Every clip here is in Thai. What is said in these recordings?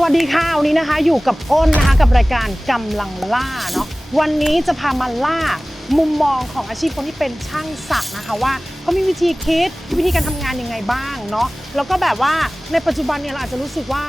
สวัสดีค่ะวันนี้นะคะอยู่กับอ้นนะคะกับรายการกำลังล่าเนาะวันนี้จะพามาล่ามุมมองของอาชีพคนที่เป็นช่างศักดิ์นะคะว่าเขามีวิธีคิดวิธีการทำงานยังไงบ้างเนาะแล้วก็แบบว่าในปัจจุบันเนี่ยเราอาจจะรู้สึกว่า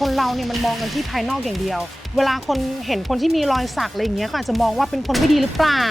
คนเราเนี่ยมันมองกันที่ภายนอกอย่างเดียว เวลาคนเห็นคนที่มีรอยสักอะไรอย่างเงี้ยเขาอาจจะมองว่าเป็นคนไม่ดีหรือเปล่า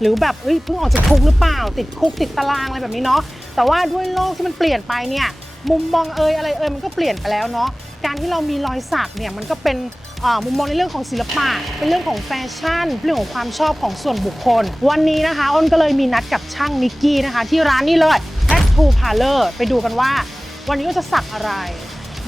หรือแบบเอ้ยเพิ่งออกจากคุกหรือเปล่า ติดคุกติดตารางอะไรแบบนี้เนาะแต่ว่าด้วยโลกที่มันเปลี่ยนไปเนี่ยมุมมองเอยอะไรเอยมันก็เปลี่ยนไปแล้วเนาะ การที่เรามีรอยสักเนี่ยมันก็เป็นมุมมองในเรื่องของศิลปะ เป็นเรื่องของแฟชั่น เรื่องของความชอบของส่วนบุคคล วันนี้นะคะอ้นก็เลยมีนัดกับช่างนิกกี้นะคะ ที่ร้านนี้เลย Tattoo Parlor ไปดูกันว่า วันนี้ก็จะสักอะไร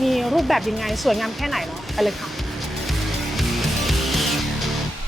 มีรูปแบบยังไงสวยงามแค่ไหนเนาะไปเลยค่ะ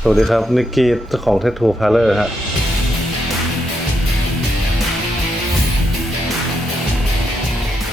สวัสดีครับนิกกี้เจ้าของเททูพาร์เลอร์ฮะ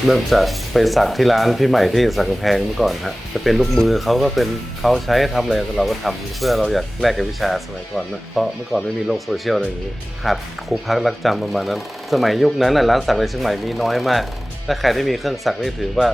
เริ่มจากไปสักที่ร้านพี่ใหม่ที่สักกำแพงเมื่อก่อนฮะจะเป็นลูกมือเขาก็เป็นเขาใช้ทำอะไรเราก็ทำเพื่อเราอยากแลกกับวิชาสมัยก่อนนะเพราะเมื่อก่อนไม่มีโลกโซเชียลอะไรอย่างนี้หัดครูพักรักจำประมาณนั้น สมัยยุคนั้นน่ะร้านสักในเชียงใหม่มีน้อยมาก ถ้าใครที่มีเครื่องสักนี่ถือว่า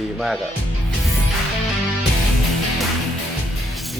ดีมากอะ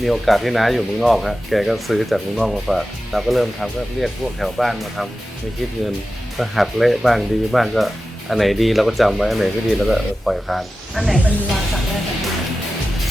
มีโอกาสที่น้าอยู่เมืองนอกฮะแกก็ซื้อจากเมืองนอกมาฝาก เราก็เริ่มทำก็เรียกพวกแถวบ้านมาทำไม่คิดเงินก็หัดเละบ้างดีบ้างก็ อันไหนดีเราก็จำไว้ อันไหนไม่ดีเราก็เออปล่อยผ่านอันไหนเป็นรอยสักแรกของพี่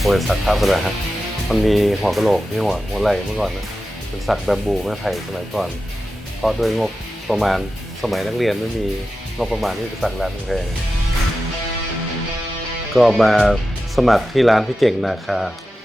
โอยสักภาพอะไรฮะมันมีหัวกะโหลกที่หัวหัวไหล่เมื่อก่อนนะเป็นสักแบบบูไม้ไผ่สมัยก่อน เพราะด้วยงบประมาณสมัยนักเรียนไม่มีงบประมาณที่จะสักร้านแพงๆก็มาสมัครที่ร้านพี่เก่งนาคา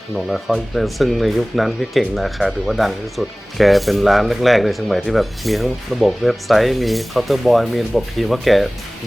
ถนนละครซึ่งในยุคนั้นพี่เก่งนาคาถือว่าดังที่สุด แกเป็นร้านแรกๆในเชียงใหม่ที่แบบมีทั้งระบบเว็บไซต์ มีเคาน์เตอร์บอย มีระบบทีมว่าะแก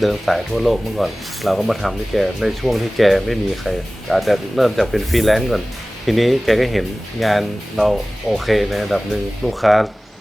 เดินสายทั่วโลกเมื่อก่อน เราก็มาทำที่แกในช่วงที่แกไม่มีใคร อาจจะเริ่มจากเป็นฟรีแลนซ์ก่อน ทีนี้แกก็เห็นงานเราโอเคในระดับหนึ่งลูกค้า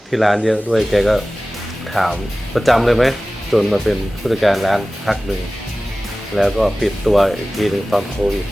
ที่ร้านเยอะด้วยแกก็ถามประจำเลยไหมจนมาเป็นผู้จัดการร้านพักหนึ่งแล้วก็ปิดตัวอีกทีหนึ่งตอนโควิด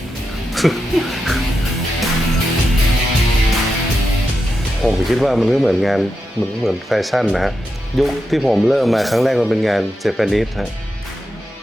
ผมคิดว่ามันก็เหมือนงานเหมือนเหมือนแฟชั่นนะฮะยุคที่ผมเริ่มมาครั้งแรกมันเป็นงานเจแปนิสฮะ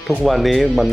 ทุกวันนี้มัน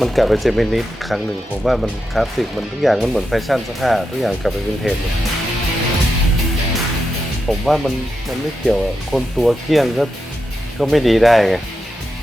มันกลับไปเจแปนิสครั้งหนึ่งผมว่ามันคลาสสิกมันทุกอย่างมันเหมือนแฟชั่นเสื้อผ้าทุกอย่างกลับไปวินเทจหมดผมว่ามันมันไม่เกี่ยวอะคนตัวเกี้ยงก็ก็ไม่ดีได้ไง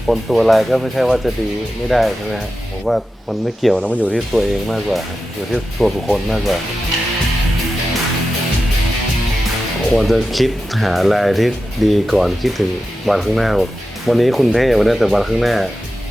คนตัวลายก็ไม่ใช่ว่าจะดีไม่ได้ใช่ไหมฮะผมว่ามันไม่เกี่ยวนะมันอยู่ที่ตัวเองมากกว่า อยู่ที่ตัวบุคคลมากกว่า ควรจะคิดหาลายที่ดีก่อนคิดถึงวันข้างหน้าวันนี้คุณเท่วันนี้แต่วันข้างหน้า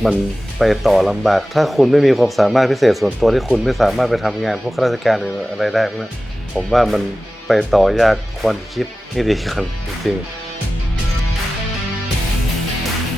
มันไปต่อลำบาก ถ้าคุณไม่มีความสามารถพิเศษส่วนตัวที่คุณไม่สามารถไปทำงานพวกข้าราชการหรืออะไรได้พวกนั้นผมว่ามันไปต่อยากควรคิดให้ดีก่อนจริง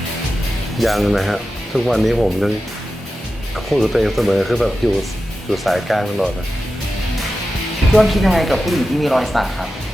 ๆยังนะฮะทุกวันนี้ผมยังพูดกับตัวเองเสมอคือแบบอยู่อยู่สายกลางตลอดนะช่วงคิดยังไงกับผู้หญิงที่มีรอยสักครับ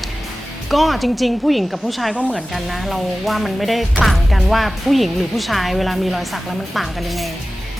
ก็จริง ๆ ผู้หญิงกับผู้ชายก็เหมือนกันนะ เราว่ามันไม่ได้ต่างกันว่าผู้หญิงหรือผู้ชายเวลามีรอยสักแล้วมันต่างกันยังไง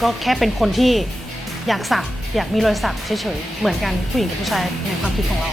ก็แค่เป็นคนที่อยากสักอยากมีรอยสักเฉยๆเหมือนกันผู้หญิงกับผู้ชายในความคิดของเรา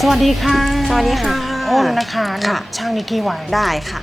สวัสดีค่ะสวัสดีค่ะอ้นนะคะนัดค่ะ ช่างนิกกี้ไว้ได้ค่ะ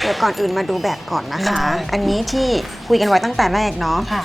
เดี๋ยวก่อนอื่นมาดูแบบก่อนนะคะ ได้ อันนี้ที่คุยกันไว้ตั้งแต่แรกเนาะ ค่ะ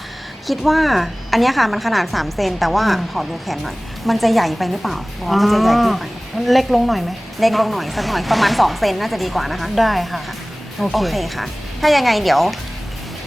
คิดว่าอันเนี้ยค่ะมันขนาด 3 เซนแต่ว่าอืม ขอดูแขนหน่อย มันจะใหญ่ไปหรือเปล่าบอกว่ามันจะใหญ่ขึ้นไปมันเล็กลงหน่อยไหม เล็กลงหน่อยสักหน่อยประมาณ 2 เซนน่าจะดีกว่านะคะ ได้ค่ะ ค่ะ โอโอเคเค ค่ะ ถ้ายังไงเดี๋ยว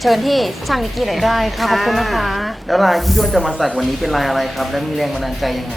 เชิญที่ช่างนิกกี้เลยได้ค่ะ ขอบคุณนะคะ แล้วลายที่ยวนจะมาสักวันนี้เป็นลายอะไรครับ และมีแรงบันดาลใจยังไง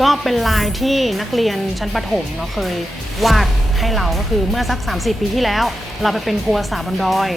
ก็เป็นลายที่นักเรียนชั้นประถมเนาะเคยวาดให้เราก็คือเมื่อสัก 3-4 ปีที่แล้ว เราไปเป็นครูอาสาบนดอย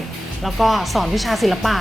แล้วก็สอนวิชาศิลปะ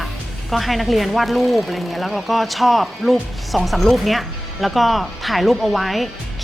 ก็ให้นักเรียนวาดรูปอะไรเงี้ยแล้วเราก็ชอบรูปสองสารูปเนี้ยแล้วก็ถ่ายรูปเอาไว้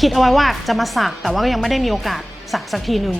คิดเอาไว้ว่าจะมาสักแต่ว่าก็ยังไม่ได้มีโอกาสสักสักทีนึง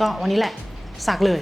ก็วันนี้แหละสักเลย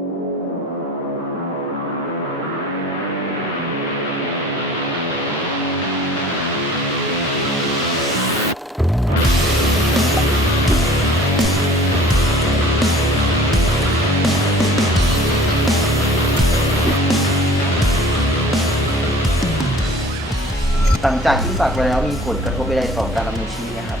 หลังจากที่สักไปแล้วมีผลกระทบใดๆต่อการดำเนินชีวิตไหมครับ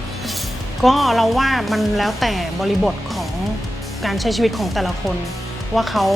ก็เราว่ามันแล้วแต่บริบทของการใช้ชีวิตของแต่ละคน ว่าเขา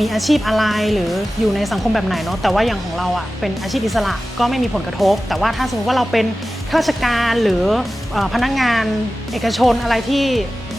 มีอาชีพอะไรหรืออยู่ในสังคมแบบไหนเนาะแต่ว่าอย่างของเราอะ่ะเป็นอาชีพอิสระก็ไม่มีผลกระทบ แต่ว่าถ้าสมมติว่าเราเป็นข้าราชการหรือเอ่อพนักงานเอกชนอะไรที่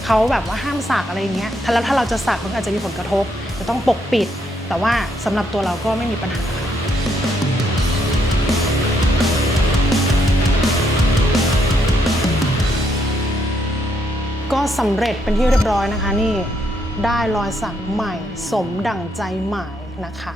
เขาแบบว่าห้ามสักอะไรอย่างเงี้ยถ้าแล้วถ้าเราจะสักมันก็อาจจะมีผลกระทบ จะต้องปกปิด แต่ว่าสำหรับตัวเราก็ไม่มีปัญหา ก็สำเร็จเป็นที่เรียบร้อยนะคะนี่ได้รอยสักใหม่สมดั่งใจหมายนะคะ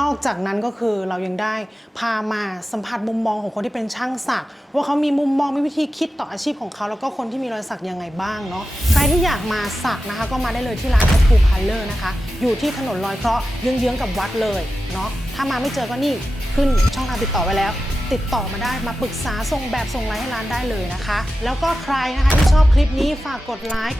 นอกจากนั้นก็คือเรายังได้พามาสัมผัสมุมมองของคนที่เป็นช่างสัก ว่าเขามีมุมมองมีวิธีคิดต่ออาชีพของเขา แล้วก็คนที่มีรอยสักยังไงบ้างเนาะใครที่อยากมาสักนะคะ ก็มาได้เลยที่ร้าน Tattoo Parlor นะคะ อยู่ที่ถนนลอยเคราะห์เยื้องๆกับวัดเลยเนาะถ้ามาไม่เจอก็นี่ขึ้นช่องทางติดต่อไว้แล้วติดต่อมาได้มาปรึกษาส่งแบบส่งไลน์ให้ร้านได้เลยนะคะ แล้วก็ใครนะคะที่ชอบคลิปนี้ฝากกดไลค์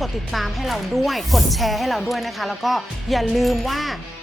กดติดตามให้เราด้วย กดแชร์ให้เราด้วยนะคะ แล้วก็อย่าลืมว่า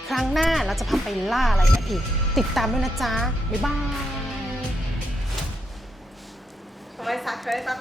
ครั้งหน้าเราจะพาไปล่าอะไรกันอีก ติดตามด้วยนะจ๊ะบ๊ายบายเคยสักเครสัก